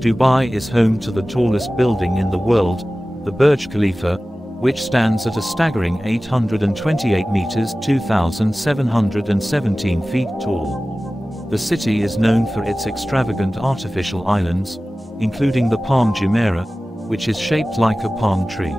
Dubai is home to the tallest building in the world, the Burj Khalifa, which stands at a staggering 828 meters 2,717 feet tall. The city is known for its extravagant artificial islands, including the Palm Jumeirah, which is shaped like a palm tree.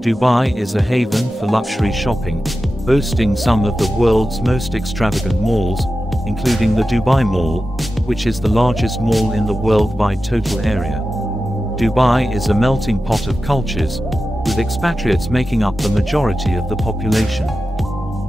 Dubai is a haven for luxury shopping, boasting some of the world's most extravagant malls, including the Dubai Mall, which is the largest mall in the world by total area. Dubai is a melting pot of cultures, with expatriates making up the majority of the population.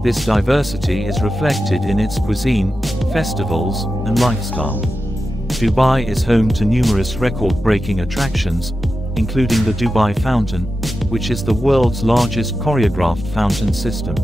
This diversity is reflected in its cuisine, festivals, and lifestyle. Dubai is home to numerous record-breaking attractions, including the Dubai Fountain, which is the world's largest choreographed fountain system.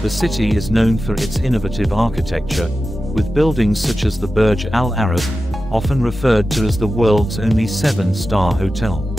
The city is known for its innovative architecture, with buildings such as the Burj Al Arab, often referred to as the world's only seven-star hotel.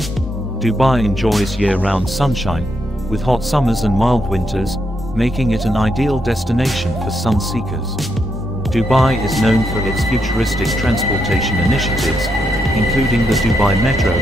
Dubai enjoys year-round sunshine, with hot summers and mild winters, making it an ideal destination for sun seekers. Dubai is known for its futuristic transportation initiatives, including the Dubai Metro,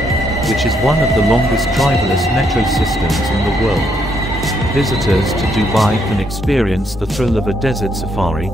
which is one of the longest driverless metro systems in the world. Visitors to Dubai can experience the thrill of a desert safari,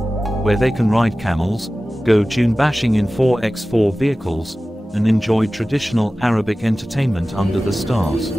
where they can ride camels, go dune bashing in 4x4 vehicles, and enjoy traditional Arabic entertainment under the stars.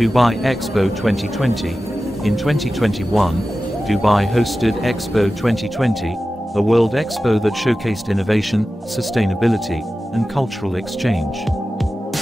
Dubai Expo 2020 In 2021, Dubai hosted Expo 2020, a world expo that showcased innovation, sustainability, and cultural exchange.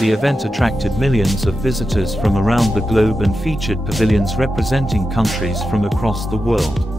The event attracted millions of visitors from around the globe and featured pavilions representing countries from across the world.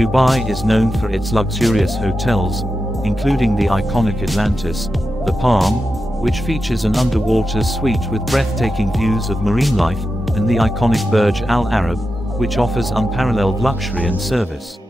Dubai is known for its luxurious hotels, including the iconic Atlantis, the Palm, which features an underwater suite with breathtaking views of marine life, and the iconic Burj Al Arab, which offers unparalleled luxury and service.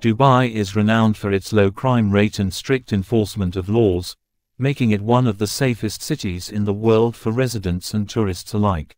Dubai is renowned for its low crime rate and strict enforcement of laws, making it one of the safest cities in the world for residents and tourists alike.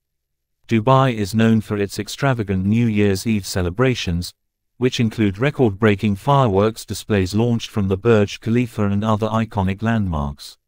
Dubai is known for its extravagant New Year's Eve celebrations, which include record-breaking fireworks displays launched from the Burj Khalifa and other iconic landmarks.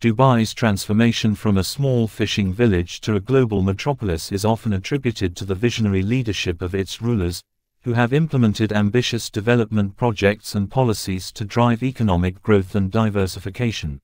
Dubai's transformation from a small fishing village to a global metropolis is often attributed to the visionary leadership of its rulers, who have implemented ambitious development projects and policies to drive economic growth and diversification.